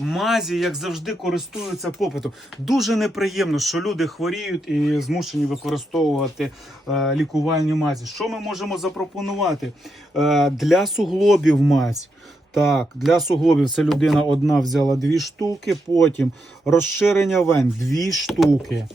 мазі, як завжди, користуються попитом. Дуже неприємно, що люди хворіють і змушені використовувати е, лікувальні мазі. Що ми можемо запропонувати? Е, для суглобів мазь. Так, для суглобів це людина одна взяла дві штуки, потім розширення вен дві штуки.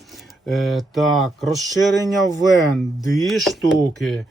Е, так, розширення вен дві штуки.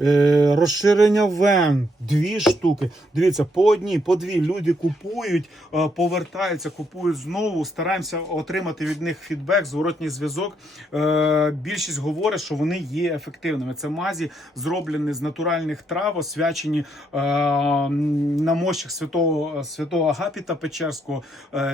Е, розширення вен дві штуки. Дивіться, по одній, по дві люди купують, е, повертаються, купують знову. Стараємося отримати від них фідбек, зворотній зв'язок. Е, більшість говорить, що вони є ефективними. Це мазі зроблені з натуральних трав, освячені на мощах святого, святого Агапіта Печерського,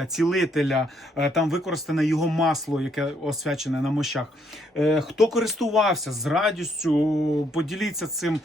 цілителя. Там використане його масло, яке освячене на мощах. Хто користувався з радістю, поділіться цим.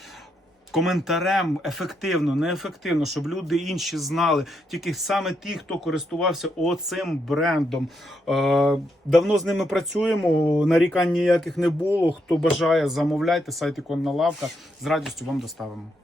Коментарем ефективно, неефективно, щоб люди інші знали. Тільки саме ті, хто користувався оцим брендом. Е, давно з ними працюємо. Нарікань ніяких не було. Хто бажає, замовляйте сайт іконна лавка. З радістю вам доставимо.